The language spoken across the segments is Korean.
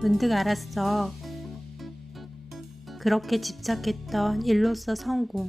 문득 알았어. 그렇게 집착했던 일로서 성공.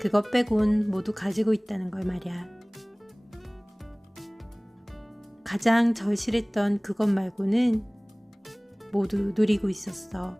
그것 빼곤 모두 가지고 있다는 걸 말이야. 가장 절실했던 그것 말고는 모두 누리고 있었어.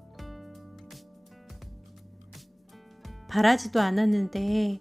바라지도 않았는데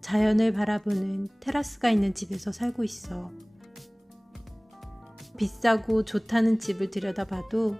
자연을 바라보는 테라스가 있는 집에서 살고 있어. 비싸고 좋다는 집을 들여다봐도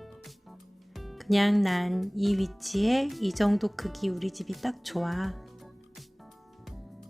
그냥 난 이 위치에 이 정도 크기 우리 집이 딱 좋아.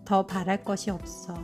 더 바랄 것이 없어.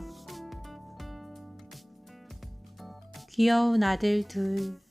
귀여운 아들 둘.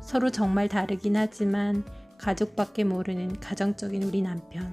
서로 정말 다르긴 하지만 가족밖에 모르는 가정적인 우리 남편.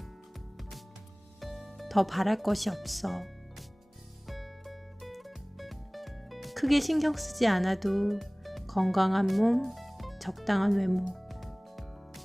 더 바랄 것이 없어. 크게 신경 쓰지 않아도 건강한 몸, 적당한 외모.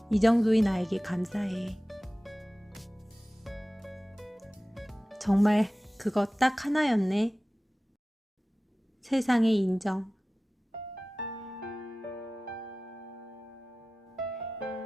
이 정도의 나에게 감사해. 정말 그거 딱 하나였네. 세상의 인정.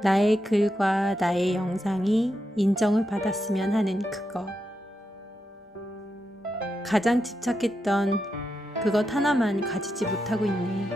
나의 글과 나의 영상이 인정을 받았으면 하는 그거. 가장 집착했던 그것 하나만 가지지 못하고 있네.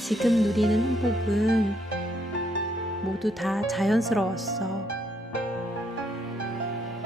지금 누리는 행복은 모두 다 자연스러웠어.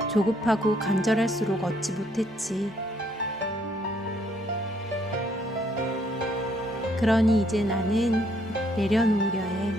조급하고 간절할수록 얻지 못했지. 그러니 이제 나는 내려놓으려 해.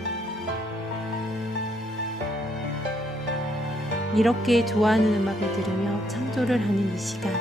이렇게 좋아하는 음악을 들으며 창조를 하는 이 시간.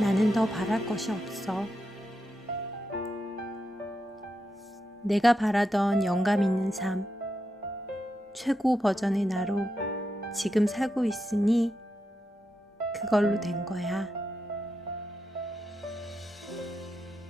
나는 더 바랄 것이 없어. 내가 바라던 영감 있는 삶. 최고 버전의 나로 지금 살고 있으니 그걸로 된 거야.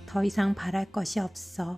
더 이상 바랄 것이 없어.